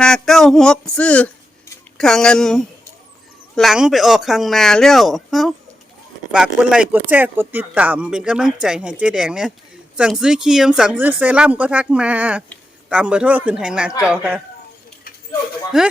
หาเก้าหกซื้อข้างเงิน หลังไปออกข้างหน้าแล้วเอ้าฝากกดไลค์กดแชร์กดติดตาม เป็นกำลังใจให้เจ๊แดงเนี่ย สั่งซื้อครีมสั่งซื้อเซรั่มก็ทักมา ตามเบอร์โทรขึ้นให้หน้าจอค่ะ เฮ้ย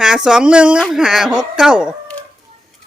หาสองหนึ่งครับหาหกเก้า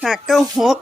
หาเก้าหก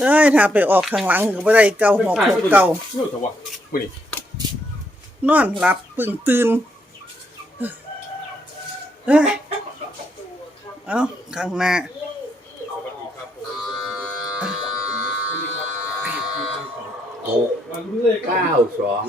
เอ้ยถ้าไปออกข้างหลังก็ไม่ได้เก้าหกหกเก้าเชื่อแต่ว่ามื้อนี้นอนหลับปึ่งตื่น เฮ้ยเอาข้างหน้าหกเก้าสอง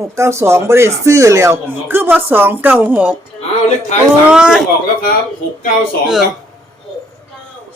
หกเก้าสองไม่ได้ซื้อแล้ว คือว่าสองเก้าหกอ้าวเลขท้ายโอ้สามยตัวออกแล้วครับหกเก้าสองครับ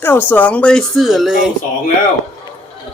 เก้าสองไม่ได้ซื้อเลเก้ายสองแล้ว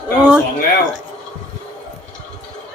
โอ้เก้ายสองแล้ว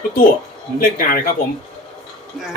ตัวตัวเลขงานเลยครับผม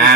ห้า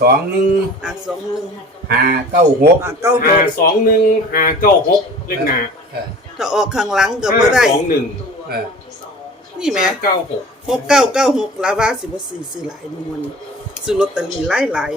สองหนึ่งอะสองหนึ่งห้าเก้าหกอะเก้าหห้ากสองหนึ่งห้าเก้าหกเลขงานเออถ้าออกข้างหลังก็ห้าไม่ได้ สองหนึ่งเออนี่แหม่ห้าเก้าหกหกเก้าเก้าหกลาวาสิบสี่ซื้อหลายมวนซื้อลอตเตอรี่หลายหลาย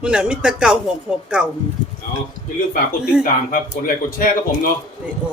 มันน่ะมีแต่เก้าหกหกเก้านี่เอาอย่าลืมฝากกดติดตามครับกดไลค์กดแชร์ครับผมเนาะนี่โอ้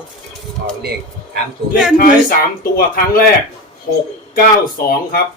เอาเลขสามตัวเลขท้ายสามตัวครั้งแรกหกเก้าสองครับ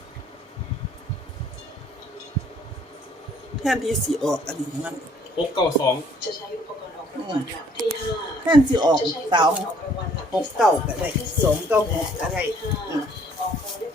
แทนที่สิออกอันนี้มันหกเก้าสองจะใช้อุปกรณ์ออกรางวัลหลักที่ห้าแทนสิออกจะใช้อุปสากวรณ์ออกรางวัลหลักหกเก้าก็ได้สองเก้าหกก็ได้อืม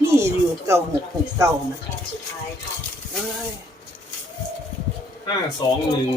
นี่อยู่เก้าหกหกเก้านะครั้งสุดท้ายค่ะเอ้ยห้าสองหนึ่ง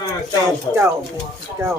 ห้าแปเก้าดหกเก้าเก้า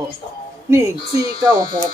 นี่สี่เก้าหก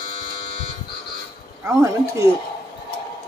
เอาให้มันถือ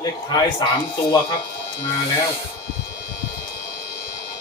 เลขท้ายสามตัวครับ มาแล้ว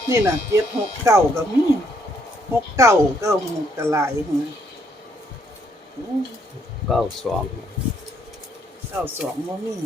นี่น่ะเจ็ดหกเก้าก็มีหกเก้าเก้าหกก็หลายหัวอืมเก้าสองเก้าสองบ่มี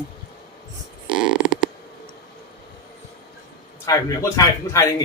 ทายผมเนี่ยก็ทายผมทายยังไง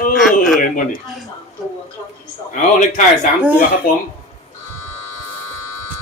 เออเห็นบนนี่ท้ายสามตัวครั้งที่สองเอาเลขท้ายสามตัวครับผม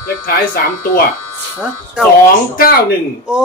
เลขท้ายสามตัวฮะเก้าสองเก้าหนึ่งโอ้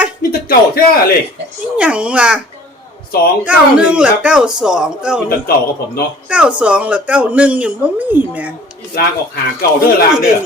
ยนี่ตะเก่าใช่ไหมเลขนี่หยังล่ะ สองเก้าเก้าหหนึ่นึ่งงละครับเก้าสองเก้านี่หนึ่ตะงเก่ากับผมเนาะเก้าสองละเก้าหนึ่งอยู่บ่มีแหม่ลางออกหาเก่าเด้อลางเด้อ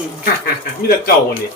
มีตะเก่าวันนี้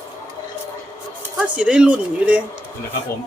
ก็สิได้รุ่นอยู่เด้นะครับผม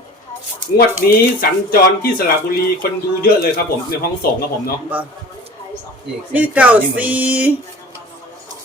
งวดนี้สัญจรที่สระบุรีคนดูเยอะเลยครับผมในห้องส่งครับผมเนาะบ่ท้ายสองเลขมีเก้าสี่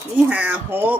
มีห้าหก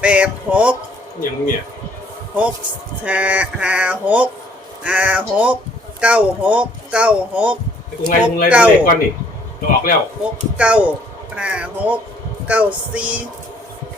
แปดหกยังเนี่ยหกห้าห้าหก ห้าหกเก้าหกเก้าหกไอ้ตรงไรตรงไรตรงเลขก่อนนี่จะออกแล้ว หกเก้าห้าหกเก้าสี่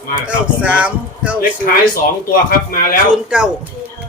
มาคเก้ารับผมสามเก้าเลขศูท้ายนย์สองตัวครับมาแล้ว ศูนย์เก้าที่ห้า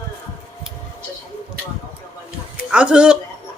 จะใช้อุปกรณ์ออกรางวัลหลักที่เอาถือ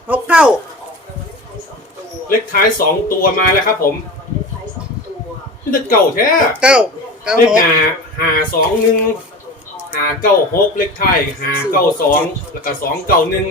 และหลักหกเก้าออกรางวัลเลขท้ายสองตัวเลขท้ายสองตัวมาแล้วครับ ผมรางวัลเลขท้ายสองตัวนี่ตะเก่าแท้เก้าเก้าเลขหกหาหาสองหนึ่งปฐมพรหาเก้าหกเลขท้ายหาเก้าสองแล้วก็สองเก้าหนึ่ง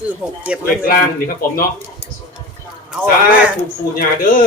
ซื้อหกเจ็ดเลขล่างนี่ครับผมเนาะกระทรวงการคลังเอาสาออกมาธุปูญาเด้อ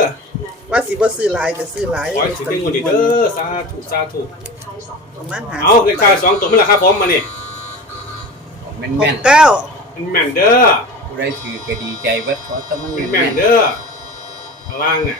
ว่าสิบ่ซื้อหลายก็ซื้อหลายขอให้ถึงได้เงินดีเด้อสาธุสาธุท้ายสองประมาณหาเอาเลขท้ายสองตัวไม่ละครับผมมานี่แม่นหแม่กนเก้าเป็นแม่นเด้อผู้ใดถือก็ดีใจเว่าเพราะต้องมันเป็นแม่แม่นนเด้อข้างล่างเนี่ย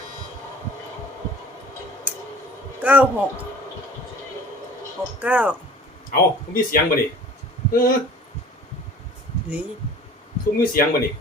เก้าหกหกเก้า เอาคุณมีเสียงบ่นี่เออนี่คุณมีเสียงบ่นี่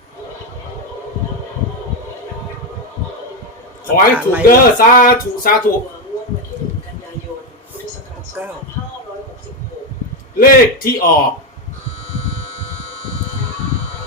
ขอให้ถูกเด้อสาธุสาธุงวดวันที่หนึ่งกันยายนพุทธศักราชสองพันห้าร้อยหกสิบหกเลขที่ออก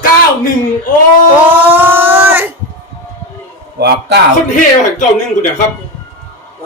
91โอ้โอ้ยบอกเก้าคนเฮ่หันเก้าหนึ่งคุณเนี่ยครับ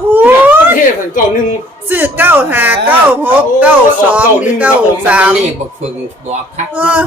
โอ้คนยเฮ่หันเก้าหนึ่ง ซื้อเก้าห้าเก้าหกเก้าสองมีเก้าสามเลขบอกฝึงบอกคักเออ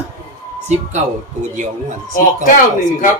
สิบเก้าตัวเดียวนั่นออกเก้าหนึ่งครับ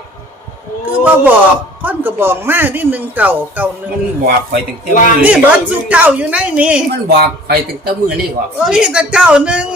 คือมาบอกค่อนก็บอกมาที่หนึ่งเก่าเก่าหนึ่งมันบอกไปตั้งแต่ว่ามือนี่เบิร์ดสุเก่าอยู่ในนี่มันบอกไปตั้งแต่มือนี่บอกโอ้ยแต่เก่าหนึ่ง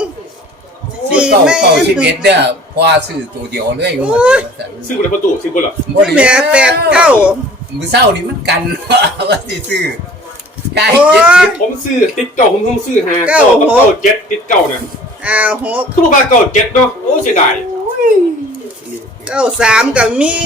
ซื้อเก้าเก้าสิบเอ็ดเด้อพอซื้อตัวเดียวเลยงวดเดียวสั่นซื้อคนละประตูซื้อคนละบ่ได้แหม่แปดเก้า มือเศร้านี่มันกันว่าสิซื้อใกล้โอ้เจ็ดยสิบผมซื้อติดเก่าผมต้องซื้อหาเก้าเก่ากับหกเก่าเจ็ดติดเก่าเนี่ยอ่าหกคือบอกว่าเก่าเจ็ดเนาะโอ้เสียดายเเก้าสามกับมี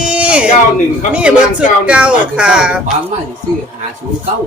เก้าหนึ่งครับมีเบิร์ดสุดเก้าค่ะบางมาซื้อหาศูนย์เก้า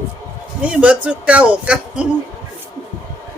มีเบิร์ดสุดเก้ากับ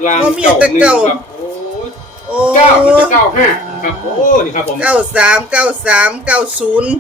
ลางบ่มีเก้าแต่หนึ่งเก้าครับโอ้ยโอ้เก้ามันจะเก้าห้าครับโอ้นี่ครับผมเก้าสามเก้าสามเก้าศูนย์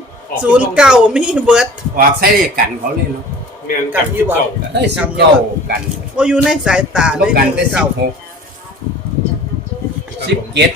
ศูนย์เก้ามีเบิร์ดออกใส่เลขกันเขาเลยเนาะแมนกันที่เก้าได้สิบเก้ากันว่าอยู่ในสายตาแล้วกันได้สิเก้าบหกสิบเจ็ด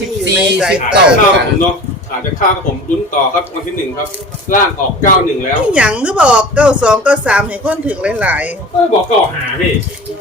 สิบสี่สิบอาจจะเก้าเข้ากักันบผมเนาะอาจจะเข้ากับผมลุ้นต่อครับวันที่หนึ่งครับ ล่างออกเก้าหนึ่งแล้วนี่หยังก็บอกเก้าสองเก้าสามเห็นคนถึงหลายเอ้ยบอกเก้าหาพี่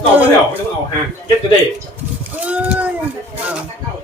เก้าไม่ได้ออกไม่ต้องเอาหาเก็ตก็ได้ ๆเอ้ยอ้าว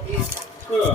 เออ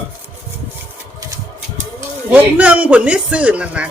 หกหนึ่งผลนี่ซื่อนั่นนะ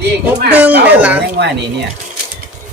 เรียกหกหนึ่งเนี่ยล่ะ ยังว่านี่เนี่ย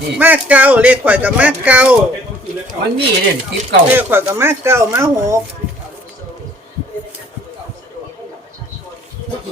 นี่มากเก้าเลขข่อยกับมากเก้ามันมีเนี่ยสิบเก้าเลขข่อยกับมากเก้ามาหก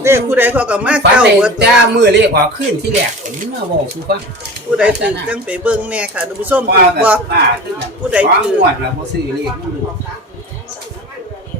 เลขผู้ใดเขากับมากฝันเก้าเลยเบิดจ้ามือเรียกว่าขึ้นที่แรกผมมาบอกสุฟังผู้ใดถึงจังไปเบิ่งแน่ค่ะท่านผู้ชมว่าถือกันว่า บ้าขึ้นกันผู้ใดสองถืองวดแล้วบ่ซื้อเลขมันดู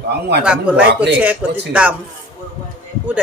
สองงวดฝากกดไลค์กดแชร์กดติดตาม ผู้ใด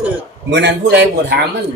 ถือมื้อนั้นผู้ใดบ่ถามมัน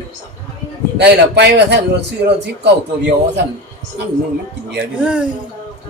ได้แล้วไปว่าท่านรถซื้อรถสิบเก้าตัวเดียวว่าท่านมันมึงมันกินเดียวอยู่เฮ้ย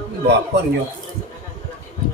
มันบอกคนอยู่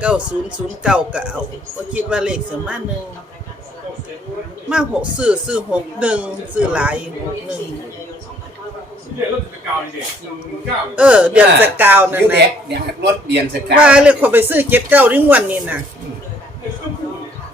เก้าศูนย์ศูนย์เก้าก็เอาว่าคิดว่าเลขสมาหนึ่งมาหกซื้อซื้อหกหนึ่งซื้อหลายหกหนึ่งเดี๋ยวเราจะไปเก้าเด็กหนึ่งเก้าเออเดือนสกาวนั่นอยู่นะเด็กอยากรถเรียนสกาวว่าเลยเขาไปซื้อเจ็ดเก้าที่วันนี้นะ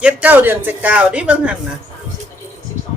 เจ็ดเก้าเดือนสกาวที่บางหันนะ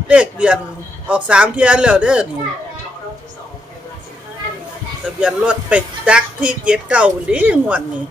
เลขเดือนออกสามเทียนแล้วเด้อนี่ทะเบียนรถไปดักที่เจ็ดเก้าดิงวดนี้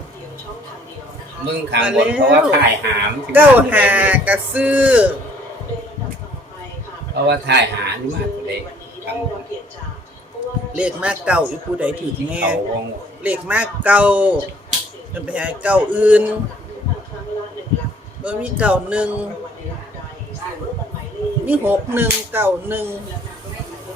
มึงขางบนเพราะว่าถ่ายหามเก้าหากระซื้อเพราะว่าถ่ายหานี่มากเลยขางบนเลขมากเก่าอีผู้ใดถือแน่เขาวงเลขมากเก่าเป็นไปหาเก่าอื่น บ่มีเก่าหนึ่งมีหกหนึ่งเก่าหนึ่ง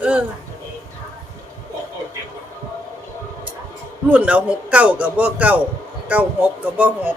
เออรุ่นเอาหกเก้ากับบ่เก้าเก้าหกกับบ่หก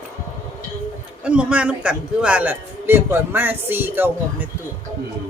มันบ่มาน้ำกันคือว่าล่ะเรียกก่อนมาสี่เก้าหกเมตุอืม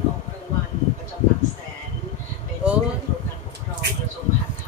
โอ้ย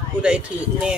ผู้ใดถือแน่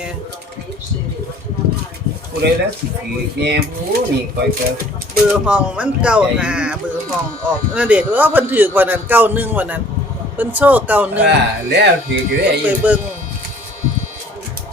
ผู้ใดแล้วสิคือแง่ผู้นี่คอยเจอ เบอร์ห้องมันเก้าหาเบอร์ห้องออกนั่นเด็กว่าเพิ่นถือกว่านั้นเก้าหนึ่งวันนั้นเพิ่นโชว์เก้าหนึ่งอ่าแล้วถืออยู่ได้ไปเบิ่ง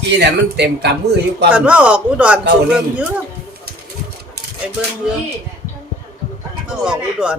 กี่น่ะมันเต็มกำมืออยู่ความตอนว่าออกอุดรเก้าสิหนึ่เบิ่งงเยอะไปเบิ่งเยอะต้องออกอุดร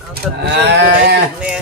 เอาท่านผู้ชมผู้ใดถือแน่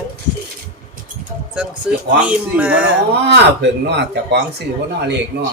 สั่งซื้อเจะคของรีมซื้อมาว่าเนาะเพิ่งเนาะเจะของซื้อว่าเนาะเลขเนาะ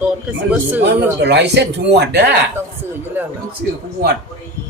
โตนก็สิมันบ่ซื้อมันมันก็ร้อยเส้นทุกงวดเด้อต้องซื้ออยู่แล้วล่ะมันซื้อทุกงวด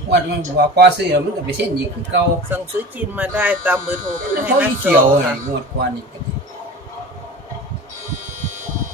งวดมันพอพอซื้อแล้วมันก็ไปเส้นอีกคือเก่าสั่งซื้อกินมาได้ตามเบอร์โทรขึ้นให้เขาหน้าอีจเขียวอไอ้ค่ะงวดกว่านี่ก็ดี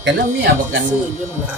กันน้ำเมียบอกกันซื้ออยุ่นนละ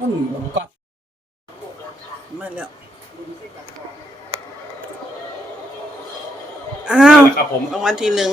มันก็มาแล้วอ้าวครับผมรางวัลที่หนึ่ง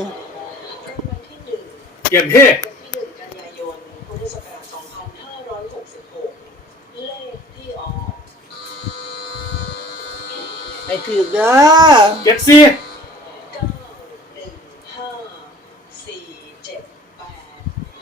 เปลี่ยนเพศที่หนึ่งกันยายนพุทธศักราช2566 เลขที่ออก ให้ถือเด้อเจ็ดสี่เก้าหนึ่งห้าสี่เจ็ดแปด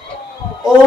เก้าโอ้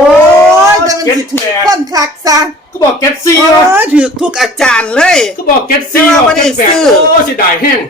ยจะมันสิถือคนคักซะก็บอกเจ็ดสี่โอ้วะยถือทุกอาจารย์เลย ก็บอกเจ็ดสี่แต่ว่าบอกไม่ได้เจ็ดแปดซื้อโอ้เสียดายแห้ง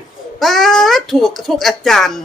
ป้าดถูกทุกอาจารย์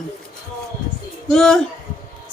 เออ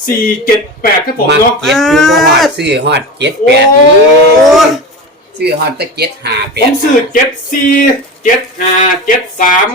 สี่เจ็ดแปดครับผมมาเนาะเก็ตอยู่บ่ฮอดซื้อฮอดเจ็ดแปดโอ้นี่ย ซื้อฮอดแตะเก็ตห้าแปผดมซื้อเจ็ดสี่เจ็ดห้าเจ็ดสาม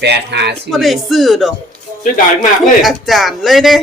แปดห้าซื้อไม่ได้ซื้อดอกเสียดายมากทุเลกย อาจารย์เลยเด้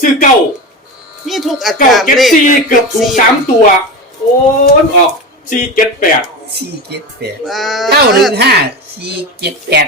ซื้อเก้านี่ทุกอาเก้าจารย์เจ็ดเลขสี่เกือบถูกสามตัว โอ้ยออกสี่เจ็ดแปดสี่เจ็ดแปดป้าดเก้าหนึ่งห้าสี่เจ็ดแปด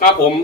ครับผม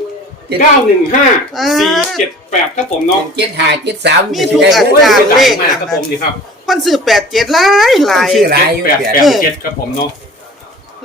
เจ็ดเก้าหนึ่งห้าอ่าสี่เจ็ดแปดครับผมเนาะเจ็ดห้าเจ็ดสามมีทุกอาโอ้ยจารย์เสียดาเลยขมากครับผมนี่ครับคนซื้อแปดเจ็ดหลายหลาย ชื่อหลายอยู่แปดแปดแปดเจ็ดครับผมเนาะ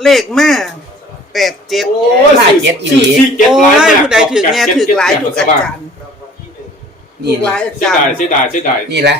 เลขมาแปดเจ็ดโอ้ยหลายเจ็ดอีหลีชื่อสี่เจ็ดโอ้หลายยมากผู้ใดถึงเนี่ยถึงหลายถูกอาจารย์นี่ถูกหลายอาเสียจารดายย์เสียดายเสียดายนี่แหละ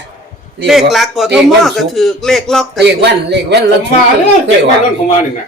เลขหลักกทมก็ถือเลขล็อกก็เลถืขวันเลขวันผเรามมาเด้อเจ็ดวันนั้นผมมาหนึ่งน่ะ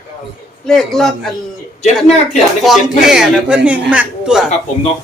เลขล็อกอัน เจ็ดมากเถียงของแท้นะเพิ่นเฮงมักตัวครับผมเนาะ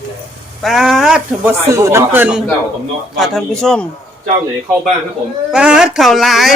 ปาดถือบ่ซื้อน้ำเพิ่นครับผมเนาะค่ะท่านผู้ชมเจ้าไหนเข้าบ้างครับผมปาดเข่าหลาย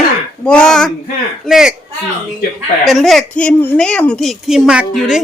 บ่หนึ่งห้าเลขสี่เจ็ดแปดเป็นเลขที่แนมที่ที่มักอยู่เดิ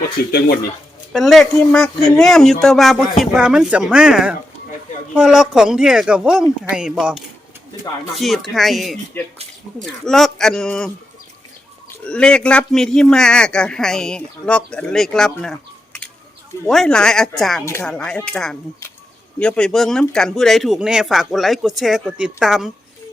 บ่ถือจังหวัดนี้เป็นเลขที่มักที่แนมอยู่แต่ว่าบ่คิดว่ามันจะมาเพอล็อกของแท้ก็วงให้บ่ ขีดให้ ล็อกอัน เลขลับมีที่มาก็ให้ล็อกเลขลับนะโอ้ยหลายอาจารย์ค่ะ หลายอาจารย์ เดี๋ยวไปเบิ้งน้ำกันผู้ใดถูกแน่ฝากกดไลค์กดแชร์กดติดตาม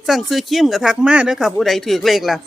สั่งซื้อคิมกับทักมาเด้อค่ะผู้ใดถือเลขล่ะ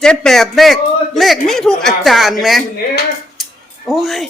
เจ็ดแปดเลขเลขมีทุกอาจารย์ไหมโอ้ย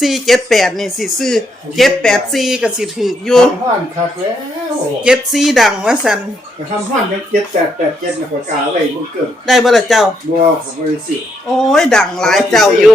สี่เจ็ดแปดนี่สิซื้อเจ็ดแปดสี่ก็สิถืออยู่ทำห้อนคักแล้วเจ็ดสี่ดังว่าสันแต่ทำห้อนยังเจ็ดแปดแปดเจ็ดนะหัวกาไว้บนเกิดได้บ่ละเจ้าบัวของบริสิโอ้ยดังหลายเจ้าอยู่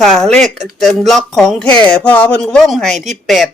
ค่ะ เลขเต็มล็อกของแท้พอเพิ่นวงให้ที่แปด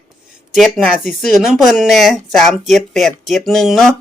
เจ็ดน่าสิซื้อน้ำเพิ่นแน่สามเจ็ดแปดเจ็ดหนึ่งเนาะ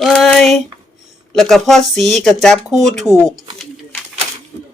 เอ้ย แล้วก็พ่อสีก็จับคู่ถูก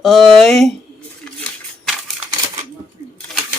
เอ้ย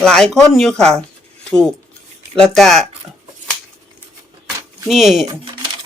หลายคนอยู่ค่ะ ถูกแล้วก็นี่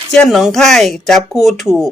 เส้นหนองค่ายจับคู่ถูก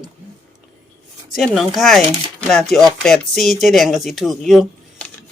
เส้นหนองคายน่าจะออกแปดซีเจ๊แดงก็สิถูกอยู่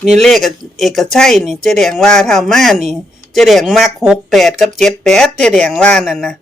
นี่เลขเอกชัยนี่เจ๊แดงว่าทำมานี่เจ๊แดงมากหกแปดกับเจ็ดแปดเจ๊แดงว่านั่นนะ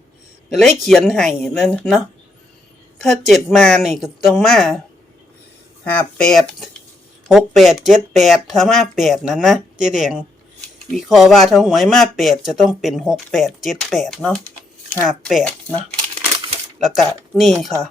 ก็เลยเขียนให้นั่นเนาะถ้าเจ็ดมานี่ก็ต้องมาห้าแปดหกแปดเจ็ดแปดถ้ามาแปดนั่นนะเจ๊แดง วิเคราะห์ว่าถ้าหวยมาแปดจะต้องเป็นหกแปดเจ็ดแปดเนาะห้าแปดเนาะแล้วก็นี่ค่ะ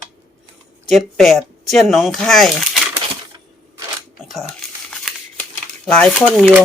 เจ็ดแปดเส้ยนหนองคายนะคะหลายคนอยู่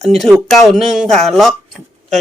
อันนี้ถูกเก้าหนึ่งค่ะ ล็อกไอ้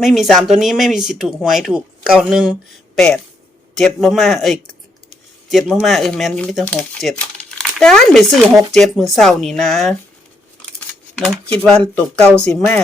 ไม่มีสามตัวนี้ไม่มีสิทธิ์ถูกหวยถูกเก้าหนึ่งแปดเจ็ดบ่มาเอ้ยเจ็ดบ่มาเออแมนยังไม่ต้องหกเจ็ด ด้านไปซื้อหกเจ็ดมือเศร้านี่นะเนาะคิดว่าตกเก้าสิมา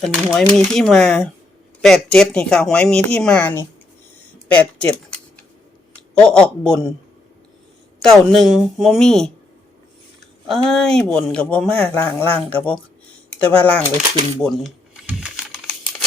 อันนี้หวยมีที่มาแปดเจ็ดนี่ค่ะหวยมีที่มานี่แปดเจ็ดโอออกบนเก้าหนึ่งโมมี่ไอ้บนกับบ่มาล่างล่างกับบ่แต่ว่าล่างไปขึ้นบน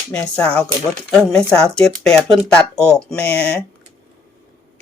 แม่สาวกับบ่เออแม่สาวเจ็ดแปดเพิ่นตัดออกแม่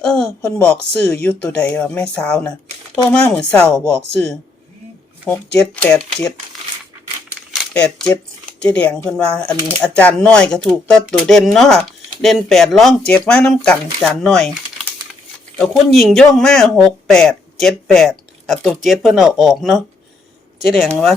เออเพิ่นบอกซื้ออยู่ตัวใดวะแม่สาวนะโทรมาเหมือนเสาบอกซื้อหกเจ็ดแปดเจ็ดแปดเจ็ดเจแดงเพิ่นว่า อันนี้อาจารย์น้อยก็ถูกตัดตัวเด่นเนาะเด่นแปดร่องเจ็ดมาน้ำกันอาจารย์น้อยแต่คุณยิงโย่งมาหกแปดเจ็ดแปดอะตัวเจ็ดเพิ่นเอาออกเนาะเจ๊แดงว่า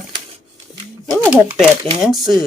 เออหกแปดอย่างยังซื้อ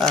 อะ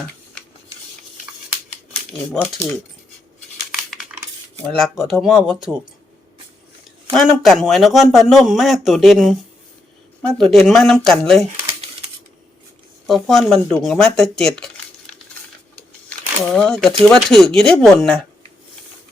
อีบ่ถือ เวลากทมบ่ถูกมาน้ำกันหวยนครพนมมาตัวเด่นมาตัวเด่นมาน้ำกันเลยพอพรบันดุงก็มาแต่เจ็ดเออก็ถือว่าถืออยู่ได้บนนะ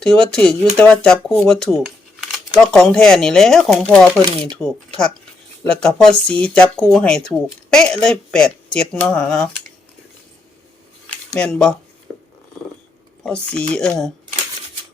ถือว่าถืออยู่แต่ว่าจับคู่ว่าถูกล็อกของแท้นี่แล้วของพ่อเพิ่นนี่ถูกทัก แล้วก็พ่อสีจับคู่ให้ถูก เป๊ะเลยแปดเจ็ดเนาะเนาะแม่นบ่พ่อสีเออ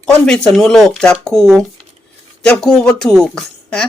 คนพิษณุโลกจับคู่ จับคู่ว่าถูกฮะ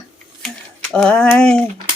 เอ้ย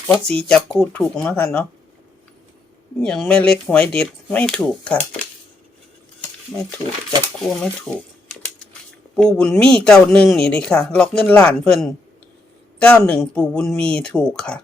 พ่อสีจับคู่ถูกเนาะค่ะเนาะยังไม่เล็กหวยเด็ดไม่ถูกค่ะ ไม่ถูกจับคู่ไม่ถูก ปูบุญมีเก้าหนึ่งนี่เลยค่ะ ล็อกเงินล้านเพิ่นเก้าหนึ่งปูบุญมีถูกค่ะ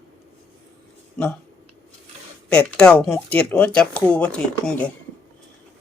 เนาะแปดเก้าหกเจ็ดโอ้จับคู่ว่าถือนี่เดีย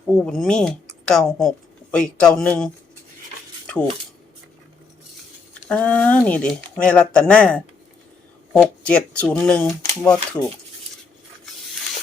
ปูบุญมีเก้าหกไปเก้าหนึ่ง ถูกอ้าวนี่ดิแม่รัตนาหกเจ็ดศูนย์หนึ่งว่ถูก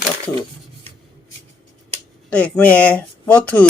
บ่ถือเลขแม่บ่ถือ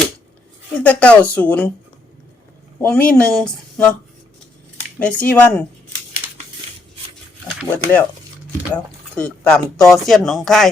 มีแต่เก้าศูนย์บ่มีหนึ่งเนาะแม่ซี่วันเบิดแล้วแล้วถือตามต่อเสี้ยนหนองคาย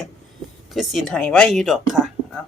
คือสินหายไว้อยู่ดอกค่ะเอา